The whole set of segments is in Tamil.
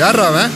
யார் அவன்?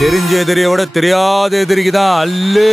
தெரிஞ்ச எதிரியை விட தெரியாத எதிரிக்கு தான் அல்லு.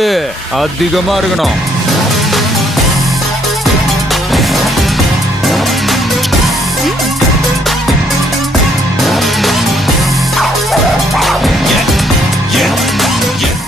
அதிகமா இருக்கணும்.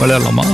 விளையாடலாமா?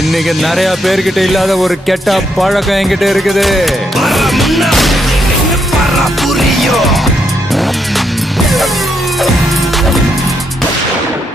இன்னைக்கு நிறைய பேர்கிட்ட இல்லாத ஒரு கெட்ட பழக்கம் என்கிட்ட இருக்குது.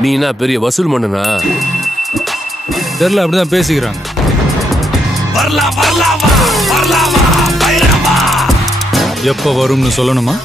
நீ என்ன பெரிய வசூல் மன்னனா? தெரியல அப்படிதான் பேசிக்கிறாங்க. எப்ப வரும்னு சொல்லணுமா?